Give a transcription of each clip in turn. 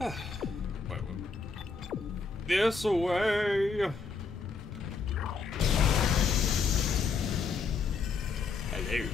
This way. Hello.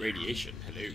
Radiation. Hello.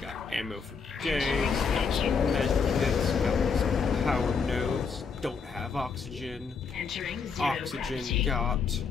Got ammo for days. Got some medkits. Got some power nodes. Don't have oxygen. Entering zero Oxygen gravity. got.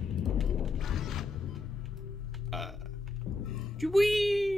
Uh. Whee!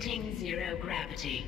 Exiting zero gravity.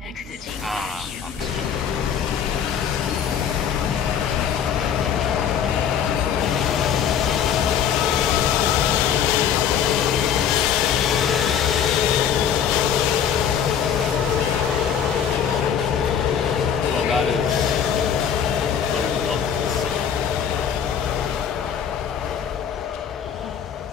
Exiting ah, vacuum.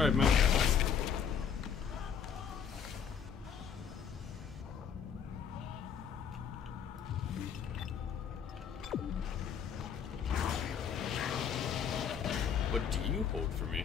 Sorry, man. What do you hold for me?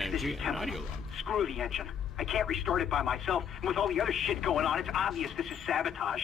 Energy and audio log. Screw the engine. I can't restart it by myself, and with all the other shit going on, it's obvious this is sabotage.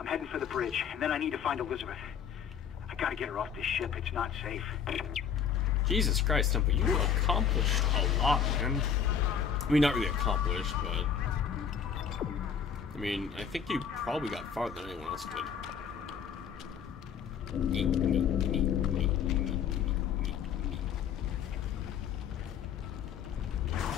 I'm heading for the bridge, and then I need to find Elizabeth. I gotta get her off this ship. It's not safe. Jesus Christ, Temple, you accomplished a lot, man. I mean, not really accomplished, but... I mean, I think you probably got farther than anyone else did.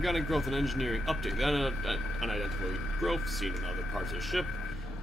Organic growth and engineering update. The un- unidentified growth seen in other parts of the ship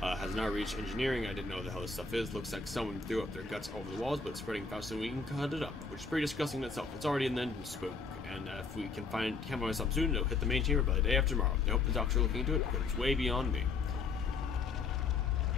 uh, has now reached engineering. I didn't know the hell this stuff is. Looks like someone threw up their guts over the walls, but it's spreading faster than we can cut it up, which is pretty disgusting in itself. It's already in the engine spook, and uh, if we can find can't find myself soon, it'll hit the main chamber by the day after tomorrow. I hope the doctor looking into it because it's way beyond me.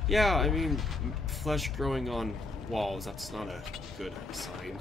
Yeah, I mean, flesh growing on walls, that's not a good sign.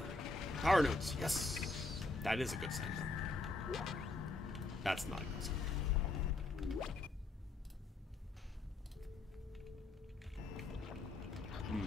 Power nodes, yes. That is a good sign. That's not good. Hmm,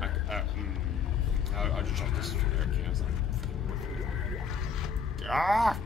I, uh, mm, check this. Ah!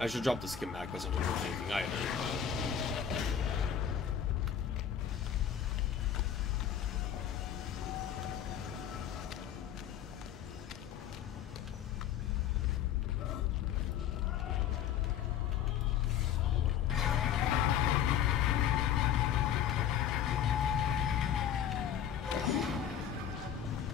I should drop the skin back because I'm thinking either.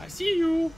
I see you.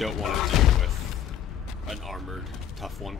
Don't want to deal with an armored, tough one.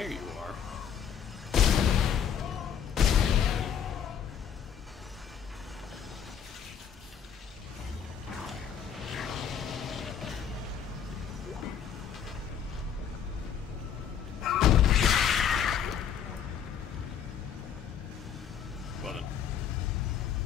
There you are.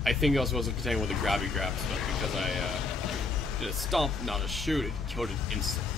I think I was supposed to contain with the grabby grabs, but because I uh, did a stomp, not a shoot, it killed it instantly.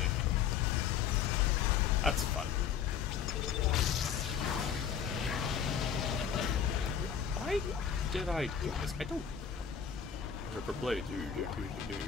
Did I do this? I don't. Ripper play. Do do do do do.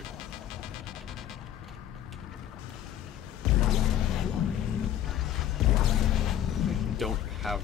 Don't have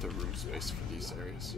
the room space for these areas.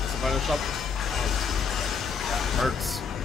That's the final shop. Oh, that hurts.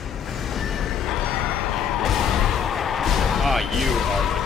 Ah, you are.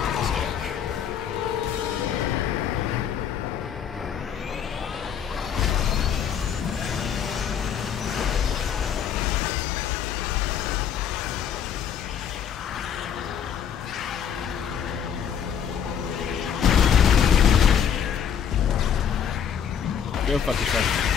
Go fuck yourself.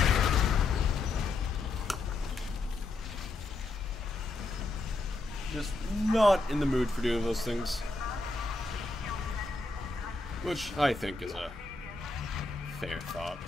Just not in the mood for doing those things. Which I think is a fair thought.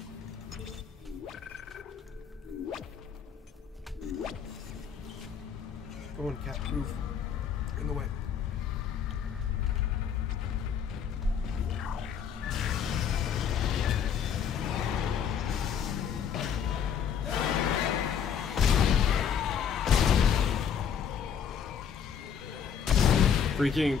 Freaking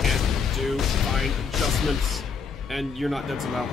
can't do fine adjustments, and you're not dead somehow.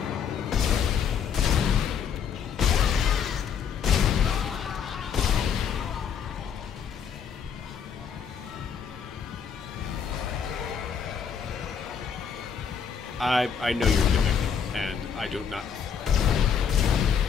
I I know your gimmick, and I do not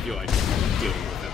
feel like dealing with it.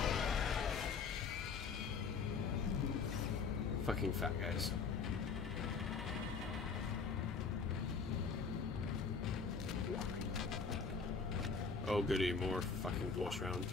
Fucking fat guys. Oh goody, more fucking pulse round.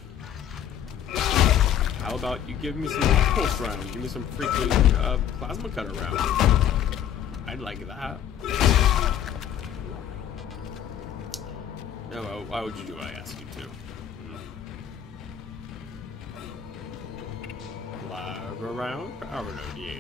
How about you give me some pulse round? Give me some freaking uh, plasma cutter round. I'd like that. No, why- why would you do what I ask you to? Hmm. Live around power node, yeah.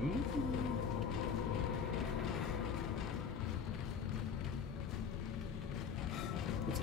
Mm. It's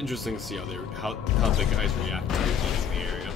interesting to see how they how how the guys react to in the area.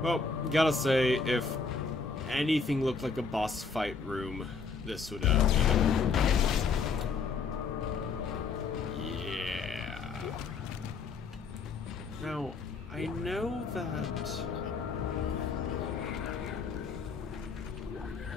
Well, gotta say, if anything looked like a boss fight room, this would uh, be. Yeah. Now, I know that.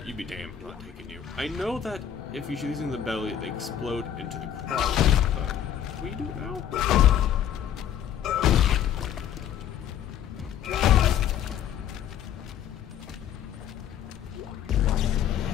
You'd be damned, I'm not taking you. I know that if you shoot these in the belly, they explode into the crowd. But we do now.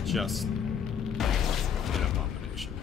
Just an abomination.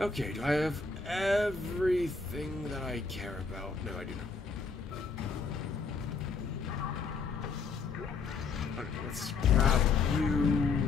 Okay, do I have everything that I care about? No, I do not. Okay, let's grab you.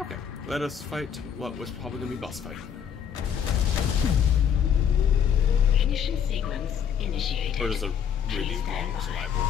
Okay, let us fight what was probably going to be boss fight. Ignition sequence initiated. Or is it really long survival?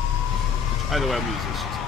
Either way, I'm using this.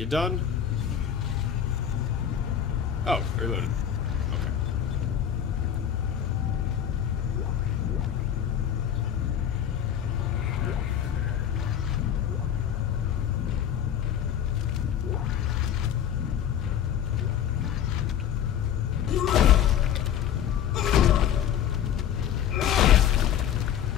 You done? Oh, reloaded.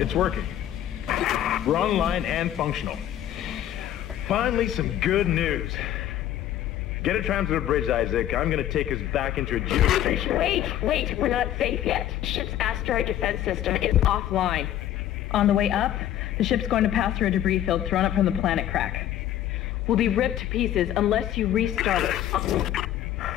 It's working. We're online and functional. Finally, some good news. Get a tram to the bridge, Isaac. I'm gonna take us back into a geostation. Wait, wait, we're not safe yet. Ship's asteroid defense system is offline. On the way up, the ship's going to pass through a debris field thrown up from the planet crack. We'll be ripped to pieces unless you restart it.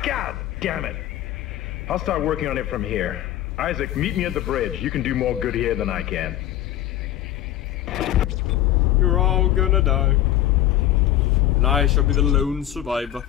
God damn it. I'll start working on it from here. Isaac, meet me at the bridge. You can do more good here than I can. We're all gonna die. And I shall be the lone survivor.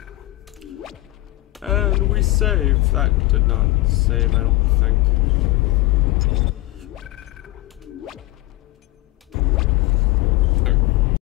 And we save. That did not save, I don't think.